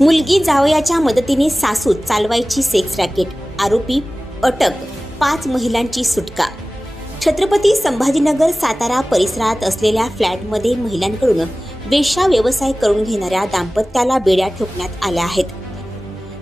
मुलगी जावयाच्या मदतीने सासू चालवायची सेक्स रॅकेट आरोपी अटक. पाच महिलांची सुटका. छत्रपती संभाजीनगर सातारा परिसरात असलेल्या फ्लॅटमध्ये महिलांकडून वेशा व्यवसाय करून घेणाऱ्या दाम्पत्याला बेड्या ठोकण्यात आल्या आहेत.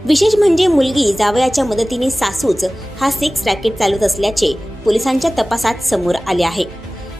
विशेष म्हणजे मुलगी जावयाच्या मदतीने सासूच हा सेक्स रॅकेट चालवत असल्याचे पोलिसांच्या तपासात समोर आले आहे.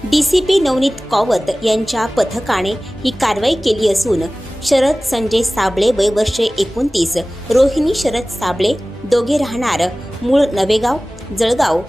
डीसीपी नवनीत कॉवत यांच्या पथकाने ही कारवाई केली असून शरद संजय साबळे वय वर्ष एकोणतीस. रोहिणी शरद साबळे दोघे राहणार मूळ नवेगाव जळगाव.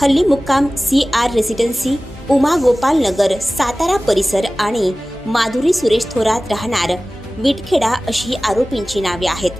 हल्ली मुक्काम C R residency Uma Gopal Nagar Satara परिसर आणि माधुरी सुरेश थोरात राहणार. विटखेडा अशी आरोपींची नावे आहेत.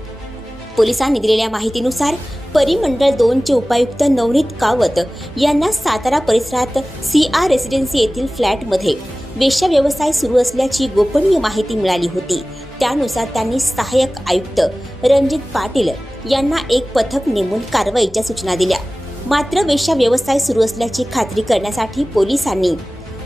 पोलिसांनी दिलेल्या माहितीनुसार परिमंडळ दोनचे उपायुक्त नवनीत कावत यांना सातारा परिसरात सी आर रेसिडेन्सी येथील फ्लॅटमध्ये वेश्या व्यवसाय सुरू असल्याची गोपनीय माहिती मिळाली होती. त्यानुसार त्यांनी सहाय्यक आयुक्त रणजित पाटील यांना एक पथक नेमून कारवाईच्या सूचना दिल्या. मात्र वेश्या व्यवसाय सुरू असल्याची खात्री करण्यासाठी पोलिसांनी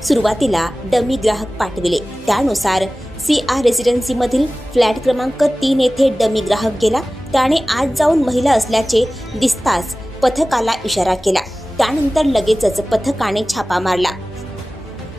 सुरुवातीला डमी ग्राहक पाठविले. त्यानुसार सी आर रेसिडेन्सीमधील फ्लॅट क्रमांक तीन येथे डमी ग्राहक गेला. त्याने आज जाऊन महिला असल्याचे दिसताच पथकाला इशारा केला. त्यानंतर लगेचच पथकाने छापा मारला.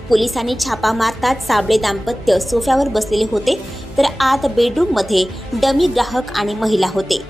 पोलिसांनी छापा मारताच साबळे दाम्पत्य सोफ्यावर बसलेले होते तर आत बेडरूममध्ये डमी ग्राहक आणि महिला होते.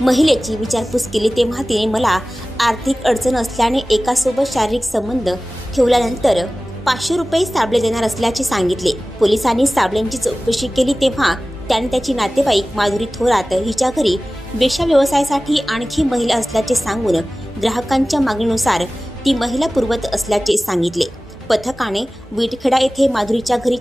महिलेची विचारपूस केली तेव्हा तिने मला आर्थिक अडचण असल्याने एकासोबत शारीरिक संबंध ठेवल्यानंतर पाचशे रुपये साबळे देणार असल्याचे सांगितले. पोलिसांनी साबळेंची चौकशी केली तेव्हा त्याने त्याची नातेवाईक माधुरी थोरात हिच्या घरी वेशा व्यवसायासाठी आणखी महिला असल्याचे सांगून ग्राहकांच्या मागणीनुसार ती महिला पुरवत असल्याचे सांगितले. पथकाने विटखेडा येथे माधुरीच्या घरी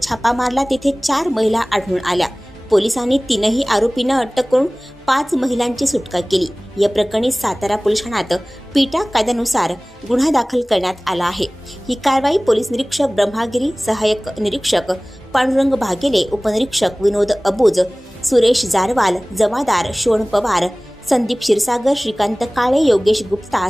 छापा मारला. तेथे चार महिला आढळून आल्या. पोलिसांनी तीनही आरोपींना अटक करून पाच महिलांची सुटका केली. या प्रकरणी सातारा पोलीस ठाण्यात पिटा कायद्यानुसार गुन्हा दाखल करण्यात आला आहे. ही कारवाई पोलीस निरीक्षक ब्रह्मागिरी सहाय्यक निरीक्षक पांडुरंग भागेले उपनिरीक्षक विनोद अबोज सुरेश जारवाल जमादार शोण पवार संदीप क्षीरसागर श्रीकांत काळे योगेश गुप्ता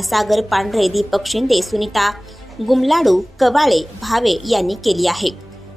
सागर पांढरे दीपक शिंदे सुनीता गुमलाडू कवाळे भावे यांनी केली आहे.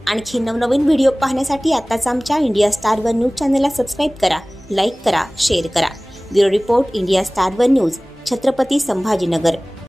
आणखी नवनवीन व्हिडिओ पाहण्यासाठी आताच आमच्या इंडिया स्टार वन न्यूज चॅनलला सबस्क्राईब करा लाईक करा शेअर करा. Bureau report India Star One News Chhatrapati Sambhajinagar.